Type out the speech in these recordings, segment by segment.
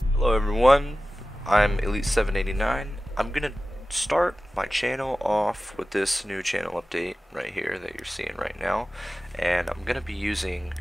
Hello everyone, I'm Elite789. I'm gonna start my channel off with this new channel update right here that you're seeing right now and I'm gonna be using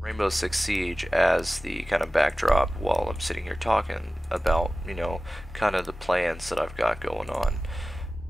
Rainbow Six Siege as the kind of backdrop while I'm sitting here talking about you know kind of the plans that I've got going on.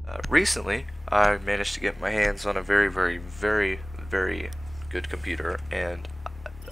Uh, recently I managed to get my hands on a very very very very good computer and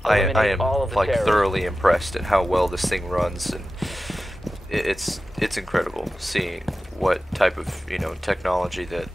I, I am like terror. thoroughly impressed at how well this thing runs and it's it's incredible seeing what type of you know technology that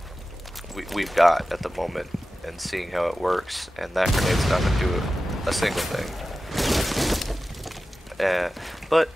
we, we've got at the moment and seeing how it works and that grenade's not going to do a single thing uh, but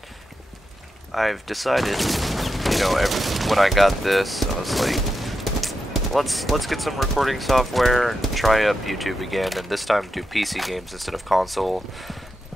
I've decided you know every, when I got this I was like let's let's get some recording software and try up YouTube again and this time do PC games instead of console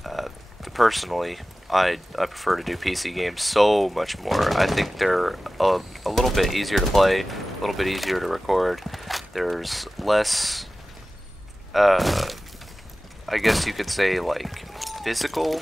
uh, personally I, I prefer to do PC games so much more. I think they're a, a little bit easier to play, a little bit easier to record. There's less, uh, I guess you could say like physical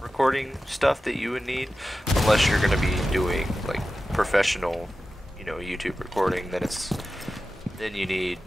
recording stuff that you would need, unless you're going to be doing like professional, you know, YouTube recording. Then it's then you need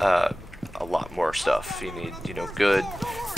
uh, a lot more stuff. You need you know good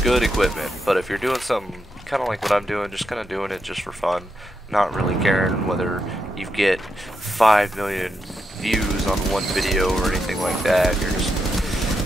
good equipment. But if you're doing something kind of like what I'm doing, just kind of doing it just for fun, not really caring whether you get 5 million views on one video or anything like that. You're just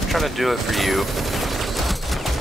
trying to do it for you.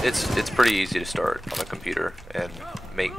It's it's pretty easy to start on a computer and make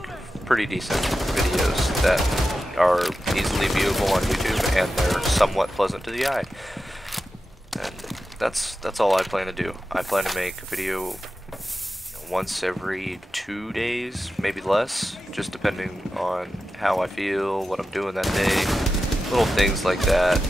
pretty decent videos that are easily viewable on YouTube and they're somewhat pleasant to the eye. And that's that's all I plan to do. I plan to make a video once every two days, maybe less, just depending on how I feel, what I'm doing that day, little things like that.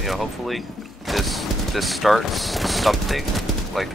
You know, hopefully this this starts something, like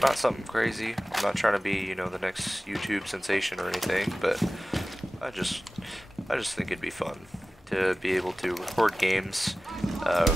not something crazy. I'm not trying to be, you know, the next YouTube sensation or anything, but I just I just think it'd be fun to be able to record games. Uh,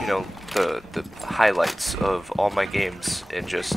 you know, the the highlights of all my games in just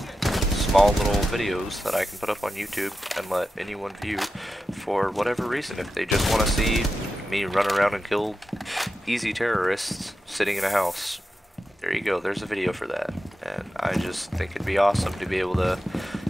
small little videos that I can put up on YouTube and let anyone view for whatever reason. If they just want to see me run around and kill easy terrorists sitting in a house, there you go. There's a video for that. And I just think it'd be awesome to be able to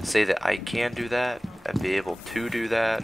say that I can do that and be able to do that.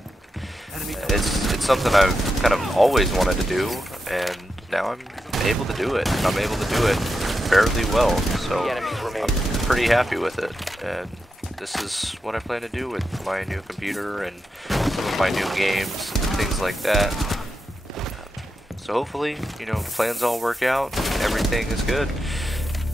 It's, it's something I've kind of always wanted to do, and now I'm able to do it. I'm able to do it fairly well, so I'm pretty happy with it. And this is what I plan to do with my new computer and some of my new games things like that. So hopefully, you know, plans all work out everything is good.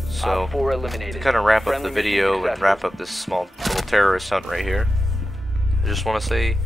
So, to kind of wrap up the video and wrap up this small little terrorist hunt right here, I just want to say,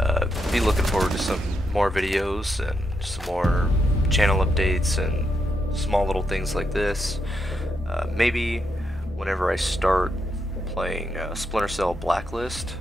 uh, be looking forward to some more videos and some more channel updates and small little things like this. Uh, maybe whenever I start playing uh, Splinter Cell Blacklist,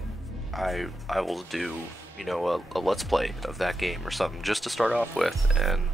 I I will do you know a, a, let's play of that game or something just to start off with and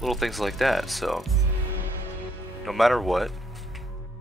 little things like that. So no matter what,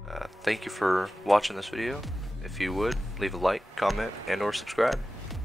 uh, thank you for watching this video. If you would, leave a like, comment, and or subscribe.